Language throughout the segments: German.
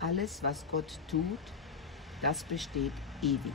Alles, was Gott tut, das besteht ewig.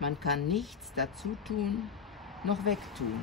Man kann nichts dazu tun, noch wegtun,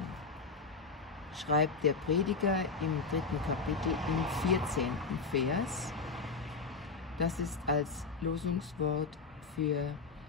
schreibt der Prediger im dritten Kapitel im 14. Vers. Das ist als Losungswort für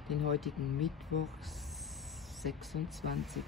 den heutigen Mittwoch, 26.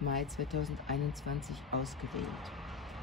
Mai 2021 ausgewählt.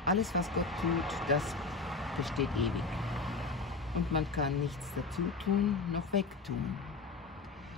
Alles, was Gott tut, das besteht ewig. Und man kann nichts dazu tun, noch wegtun.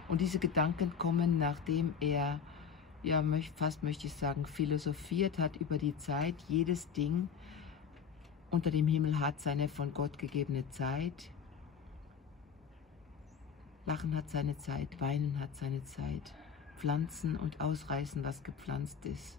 Und diese Gedanken kommen, nachdem er, ja, fast möchte ich sagen, philosophiert hat über die Zeit. Jedes Ding unter dem Himmel hat seine von Gott gegebene Zeit. Lachen hat seine Zeit, Weinen hat seine Zeit, Pflanzen und Ausreißen, was gepflanzt ist.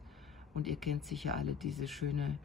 Und ihr kennt sicher alle diese schöne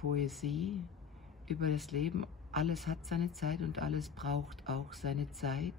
Poesie über das Leben. Alles hat seine Zeit und alles braucht auch seine Zeit,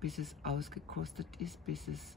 bis es ausgekostet ist, bis es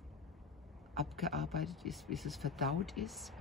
abgearbeitet ist, bis es verdaut ist.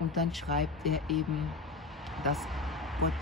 Und dann schreibt er eben, dass Gott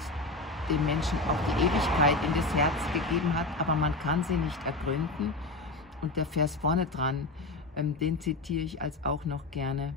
dem Menschen auch die Ewigkeit in das Herz gegeben hat, aber man kann sie nicht ergründen. Und der Vers vorne dran, ähm, den zitiere ich als auch noch gerne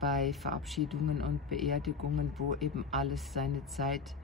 bei Verabschiedungen und Beerdigungen, wo eben alles seine Zeit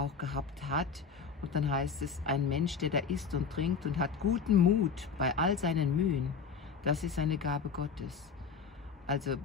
auch gehabt hat. Und dann heißt es, ein Mensch, der da isst und trinkt und hat guten Mut bei all seinen Mühen, das ist eine Gabe Gottes. Also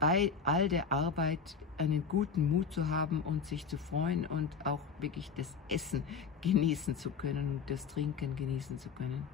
bei all der Arbeit einen guten Mut zu haben und sich zu freuen und auch wirklich das Essen genießen zu können und das Trinken genießen zu können.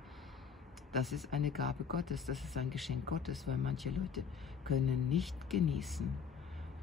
Das ist eine Gabe Gottes, das ist ein Geschenk Gottes, weil manche Leute können nicht genießen.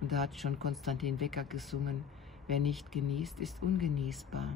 Und da hat schon Konstantin Wecker gesungen, wer nicht genießt, ist ungenießbar.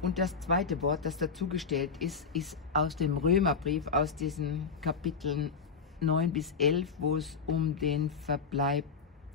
Und das zweite Wort, das dazugestellt ist, ist aus dem Römerbrief, aus diesen Kapiteln 9 bis 11, wo es um den Verbleib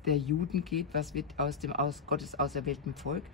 der Juden geht, was wird aus dem aus Gottes auserwählten Volk.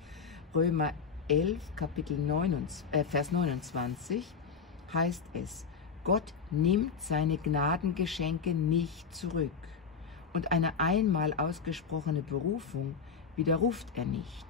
Römer 11, Kapitel 29, äh, Vers 29 heißt es, Gott nimmt seine Gnadengeschenke nicht zurück und eine einmal ausgesprochene Berufung widerruft er nicht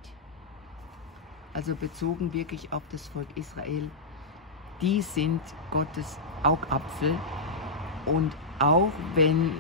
also bezogen wirklich auf das Volk Israel, die sind Gottes Augapfel. Und auch wenn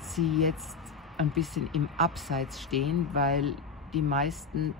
sie jetzt ein bisschen im Abseits stehen, weil die meisten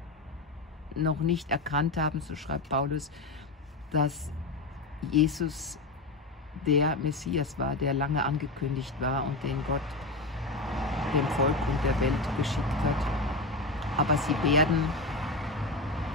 noch nicht erkannt haben, so schreibt Paulus, dass Jesus der Messias war, der lange angekündigt war und den Gott dem Volk und der Welt geschickt hat. Aber sie werden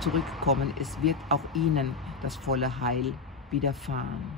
zurückkommen. Es wird auch ihnen das volle Heil widerfahren.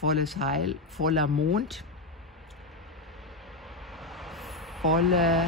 Volles Heil, voller Mond, volle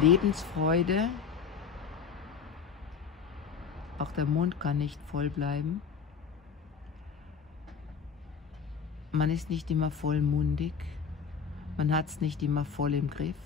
Lebensfreude. Auch der Mond kann nicht voll bleiben. Man ist nicht immer vollmundig. Man hat es nicht immer voll im Griff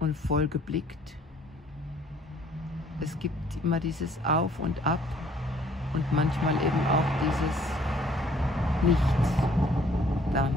und voll geblickt es gibt immer dieses Auf und Ab und manchmal eben auch dieses Nichts dann,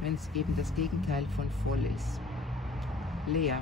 wenn es eben das Gegenteil von voll ist. Leer,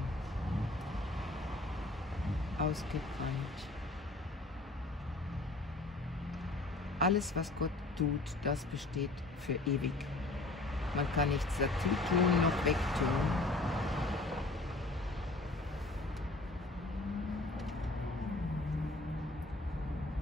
ausgebrannt. Alles, was Gott tut, das besteht für ewig. Man kann nichts dazu tun noch wegtun.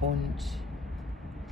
Und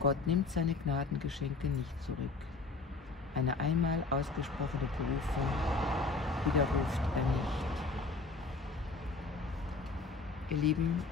Gott nimmt seine Gnadengeschenke nicht zurück. Eine einmal ausgesprochene Berufung widerruft er nicht. Ihr Lieben,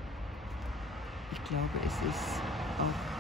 ich glaube, es ist auch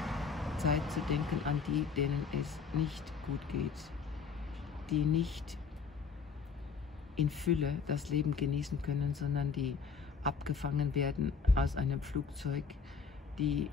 Zeit zu denken an die, denen es nicht gut geht, die nicht in Fülle das Leben genießen können, sondern die abgefangen werden aus einem Flugzeug, die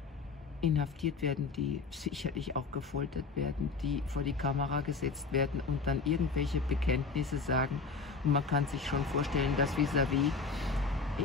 inhaftiert werden, die sicherlich auch gefoltert werden, die vor die Kamera gesetzt werden und dann irgendwelche Bekenntnisse sagen. Und man kann sich schon vorstellen, dass vis-à-vis -vis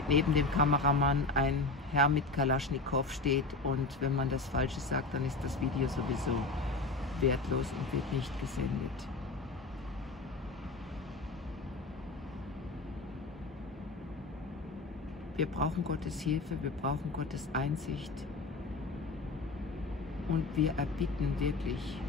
neben dem Kameramann ein Herr mit Kalaschnikow steht und wenn man das Falsche sagt, dann ist das Video sowieso wertlos und wird nicht gesendet. Wir brauchen Gottes Hilfe, wir brauchen Gottes Einsicht und wir erbitten wirklich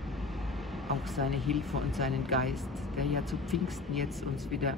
auch seine Hilfe und seinen Geist, der ja zu Pfingsten jetzt uns wieder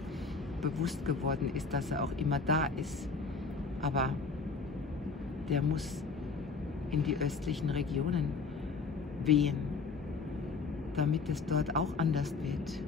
bewusst geworden ist, dass er auch immer da ist. Aber der muss in die östlichen Regionen wehen, damit es dort auch anders wird.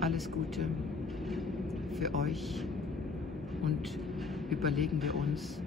Alles Gute für euch und überlegen wir uns,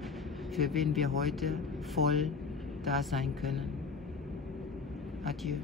für wen wir heute voll da sein können. Adieu.